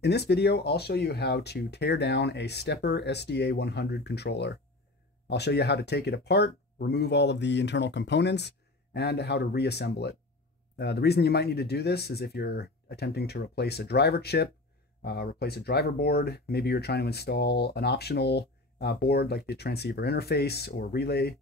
In this video, I'll show you how to tear down a SteppIR SDA100 controller. I'll show you how to take it apart, remove all of the internal components, and how to reassemble it. Uh, the reason you might need to do this is if you're attempting to replace a driver chip, uh, replace a driver board, maybe you're trying to install an optional uh, board like the transceiver interface or relay.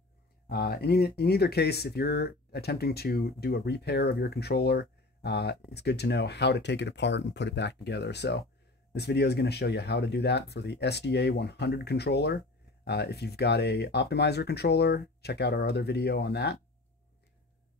Uh, in, in either case, if you're attempting to do a repair of your controller, uh, it's good to know how to take it apart and put it back together. So this video is going to show you how to do that for the SDA 100 controller. Uh, if you've got a optimizer controller, check out our other video on that.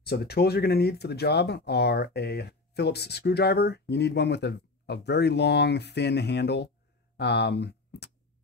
So the tools you're going to need for the job are a Phillips screwdriver. You need one with a, a very long, thin handle. Um,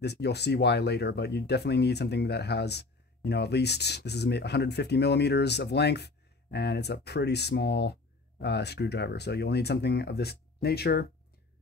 this, you'll see why later, but you definitely need something that has, you know, at least, this is 150 millimeters of length, and it's a pretty small uh, screwdriver. So you'll need something of this nature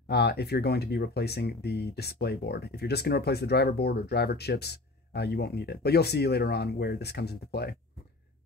uh, if you're going to be replacing the display board. If you're just going to replace the driver board or driver chips, uh, you won't need it. But you'll see later on where this comes into play.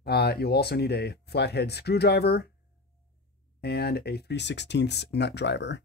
Uh, you'll also need a flathead screwdriver and a 3 16 nut driver.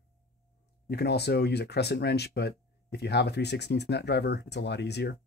You can also use a crescent wrench, but if you have a 3 16 nut driver, it's a lot easier.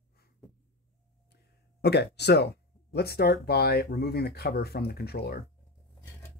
Okay, so let's start by removing the cover from the controller.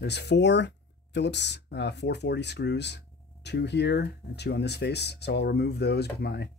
There's four Phillips uh, 440 screws, two here and two on this face. So I'll remove those with my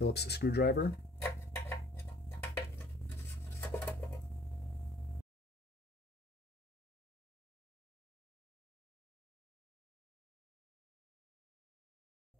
Phillips screwdriver.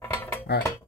All right,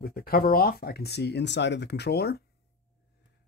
with the cover off, I can see inside of the controller.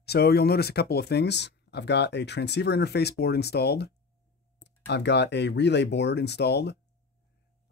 So you'll notice a couple of things. I've got a transceiver interface board installed I've got a relay board installed.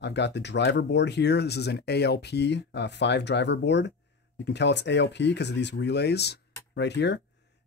I've got the driver board here. This is an ALP uh, 5 driver board. You can tell it's ALP because of these relays right here.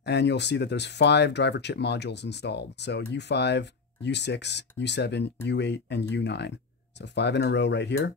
And you'll see that there's five driver chip modules installed. So U5, U6, U7, U8, and U9. So five in a row right here.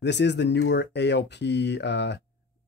This is the newer ALP uh,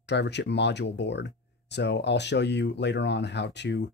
driver chip module board. So I'll show you later on how to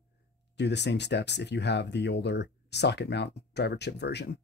do the same steps if you have the older socket mount driver chip version.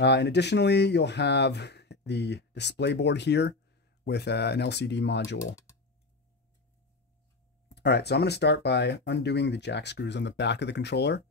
Uh, and additionally, you'll have the display board here with uh, an LCD module. All right, so I'm going to start by undoing the jack screws on the back of the controller.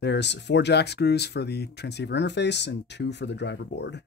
There's four jack screws for the transceiver interface and two for the driver board.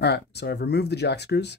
All right, so I've removed the jack screws.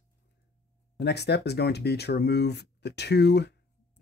The next step is going to be to remove the two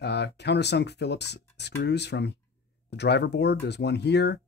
uh, countersunk Phillips screws from the driver board. There's one here,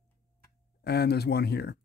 and there's one here.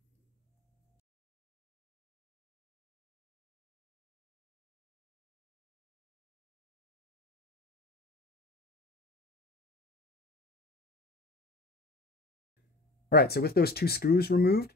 All right, so with those two screws removed,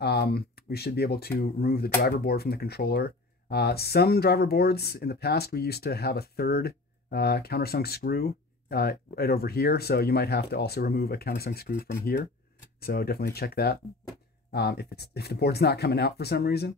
um, we should be able to remove the driver board from the controller. Uh, some driver boards in the past, we used to have a third uh, countersunk screw uh, right over here. So you might have to also remove a countersunk screw from here. So definitely check that um, if, it's, if the board's not coming out for some reason.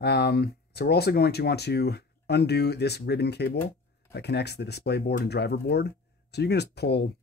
Um, so we're also going to want to undo this ribbon cable that connects the display board and driver board. So you can just pull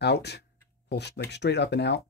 out, pull like straight up and out,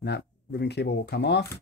and that ribbon cable will come off.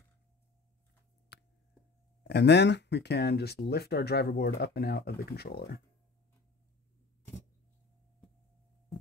And then we can just lift our driver board up and out of the controller.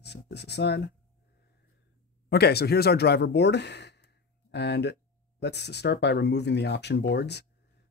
Set this aside. Okay, so here's our driver board. And let's start by removing the option boards.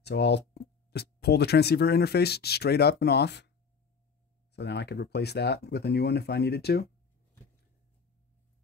So I'll just pull the transceiver interface straight up and off. So now I could replace that with a new one if I needed to.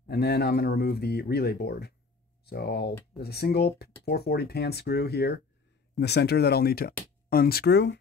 And then I'm going to remove the relay board. So I'll, there's a single 440 pan screw here in the center that I'll need to unscrew.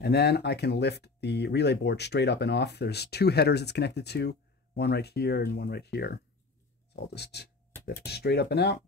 And then I can lift the relay board straight up and off. There's two headers it's connected to, one right here and one right here. So I'll just lift straight up and out.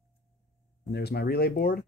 And there's my relay board.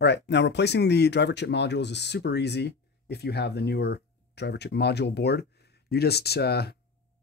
All right, now replacing the driver chip modules is super easy if you have the newer driver chip module board. You just uh,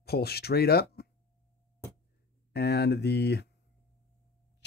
pull straight up and the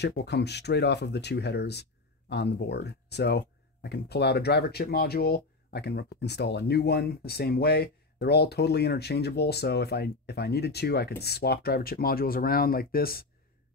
chip will come straight off of the two headers on the board. So I can pull out a driver chip module, I can install a new one the same way. They're all totally interchangeable, so if I if I needed to, I could swap driver chip modules around like this.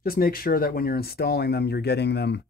Just make sure that when you're installing them, you're getting them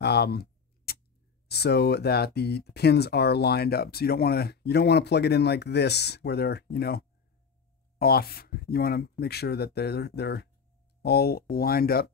um, so that the pins are lined up. So you don't want to you don't want to plug it in like this where they're you know off. You want to make sure that they're they're all lined up.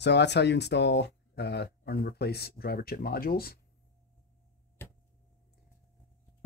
So that's how you install uh, and replace driver chip modules. All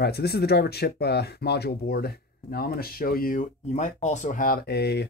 right, so this is the driver chip uh, module board. Now I'm going to show you, you might also have a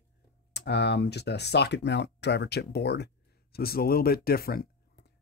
um, just a socket mount driver chip board. So this is a little bit different.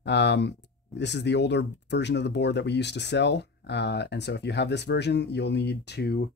Um, this is the older version of the board that we used to sell. Uh, and so if you have this version, you'll need to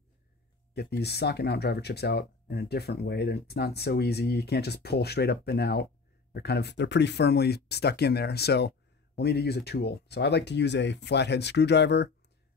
get these socket mount driver chips out in a different way. It's not so easy. You can't just pull straight up and out. They're kind of, they're pretty firmly stuck in there. So we'll need to use a tool. So I like to use a flathead screwdriver.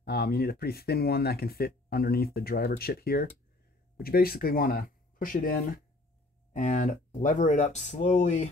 Um, you need a pretty thin one that can fit underneath the driver chip here. But you basically want to push it in and lever it up slowly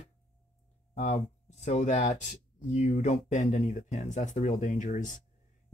uh, so that you don't bend any of the pins. That's the real danger is,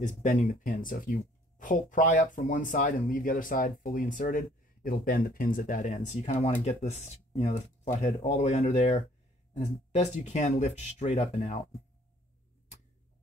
is bending the pins. So if you pull, pry up from one side and leave the other side fully inserted, it'll bend the pins at that end. So you kind of want to get this, you know, the flathead all the way under there and as best you can lift straight up and out.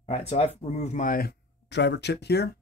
All right, so I've removed my driver chip here.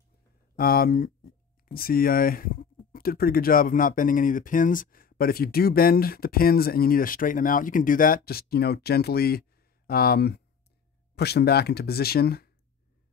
Um, you can see I did a pretty good job of not bending any of the pins, but if you do bend the pins and you need to straighten them out, you can do that. Just, you know, gently um, push them back into position,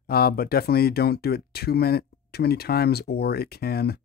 uh, but definitely don't do it too many too many times, or it can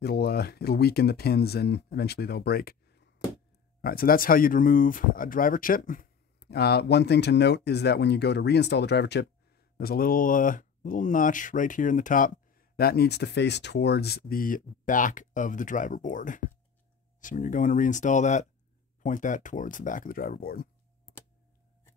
it'll uh, it'll weaken the pins and eventually they'll break. All right, so that's how you'd remove a driver chip. Uh, one thing to note is that when you go to reinstall the driver chip, there's a little uh, little notch right here in the top that needs to face towards the back of the driver board. So when you're going to reinstall that, point that towards the back of the driver board.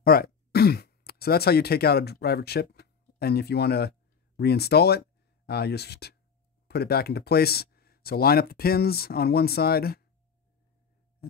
All right. So that's how you take out a driver chip. And if you want to reinstall it, uh, you just put it back into place. So line up the pins on one side.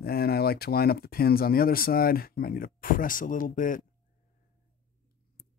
And then I like to line up the pins on the other side. You might need to press a little bit.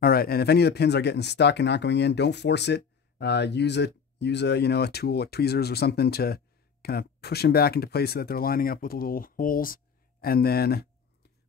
All right, and if any of the pins are getting stuck and not going in, don't force it. Uh, use a use a you know a tool like tweezers or something to kind of push them back into place so that they're lining up with the little holes. And then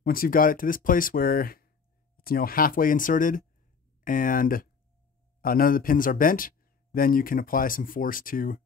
once you've got it to this place where it's you know halfway inserted and uh, none of the pins are bent, then you can apply some force to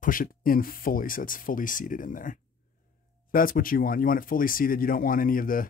push it in fully so it's fully seated in there. That's what you want. You want it fully seated. You don't want any of the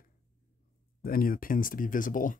any of the pins to be visible.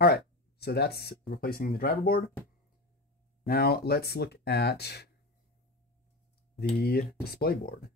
All right, so that's replacing the driver board. Now let's look at the display board.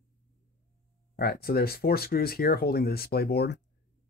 All right, so there's four screws here holding the display board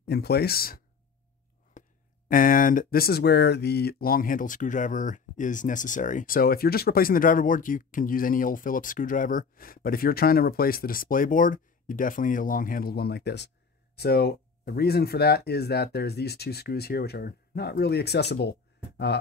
in place. And this is where the long handled screwdriver is necessary. So if you're just replacing the driver board, you can use any old Phillips screwdriver. But if you're trying to replace the display board, you definitely need a long handled one like this. So the reason for that is that there's these two screws here, which are not really accessible uh,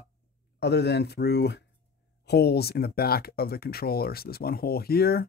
other than through holes in the back of the controller. So there's one hole here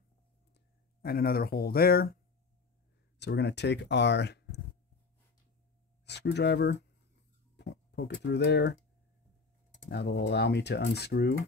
and another hole there. So we're going to take our screwdriver, poke it through there. That'll allow me to unscrew.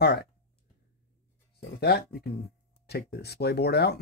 All right. So with that, you can take the display board out.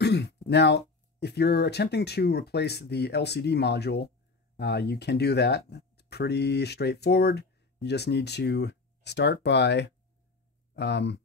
now, if you're attempting to replace the LCD module, uh, you can do that. It's pretty straightforward. You just need to start by, um,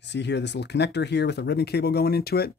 see here, this little connector here with a ribbon cable going into it.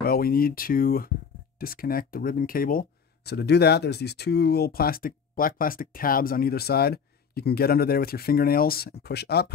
Well, we need to disconnect the ribbon cable. So to do that, there's these two little plastic, black plastic tabs on either side. You can get under there with your fingernails and push up.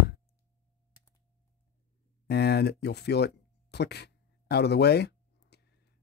And you'll feel it click out of the way.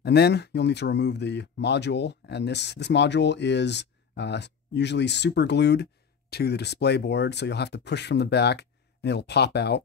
And then you'll need to remove the module. And this, this module is uh, usually super glued to the display board. So you'll have to push from the back and it'll pop out.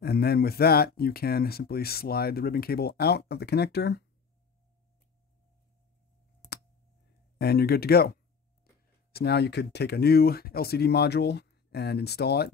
And then with that, you can simply slide the ribbon cable out of the connector and you're good to go. So now you could take a new LCD module and install it.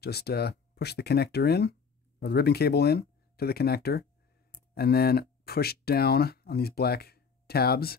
Just uh, push the connector in, or the ribbon cable in to the connector, and then push down on these black tabs.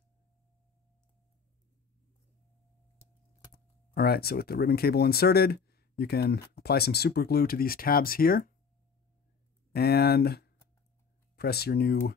All right, so with the ribbon cable inserted, you can apply some super glue to these tabs here and press your new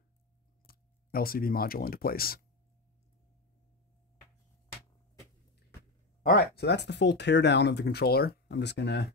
LCD module into place. All right, so that's the full teardown of the controller. I'm just gonna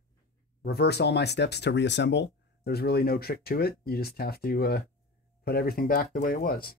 reverse all my steps to reassemble. There's really no trick to it. You just have to uh, put everything back the way it was.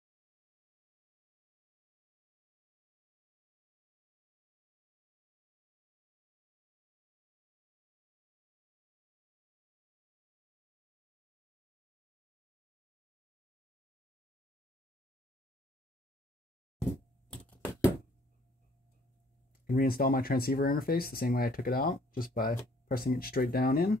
can reinstall my transceiver interface the same way I took it out, just by pressing it straight down in.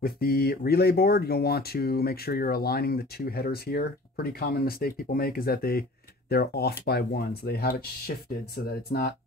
With the relay board, you'll want to make sure you're aligning the two headers here. A pretty common mistake people make is that they, they're off by one, so they have it shifted so that it's not,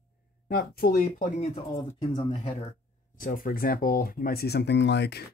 not fully plugging into all of the pins on the header. So for example, you might see something like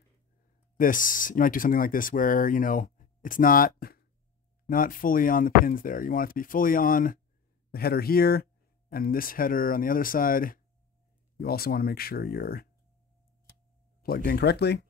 this. You might do something like this where, you know, it's not, not fully on the pins there. You want it to be fully on the header here and this header on the other side, you also want to make sure you're plugged in correctly.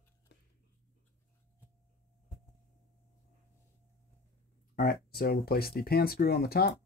All right, so replace the pan screw on the top.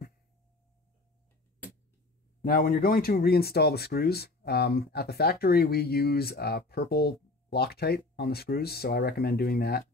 Now, when you're going to reinstall the screws, um, at the factory we use uh, purple Loctite on the screws, so I recommend doing that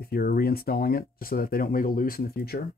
if you're reinstalling it, just so that they don't wiggle loose in the future.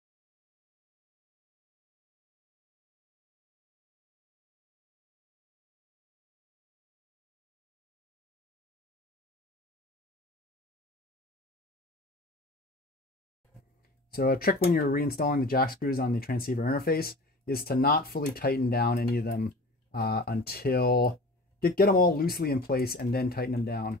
So a trick when you're reinstalling the jack screws on the transceiver interface is to not fully tighten down any of them uh, until, get, get them all loosely in place and then tighten them down.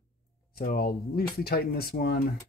So I'll loosely tighten this one,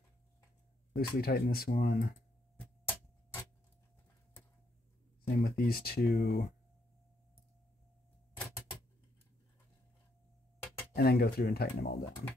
loosely tighten this one. Same with these two. And then go through and tighten them all down.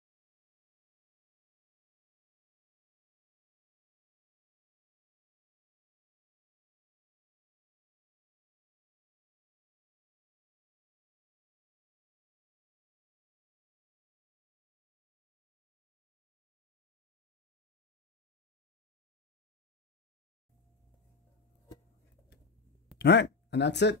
All right, and that's it.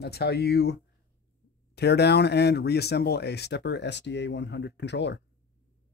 That's how you tear down and reassemble a SteppIR SDA 100 controller.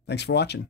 Thanks for watching.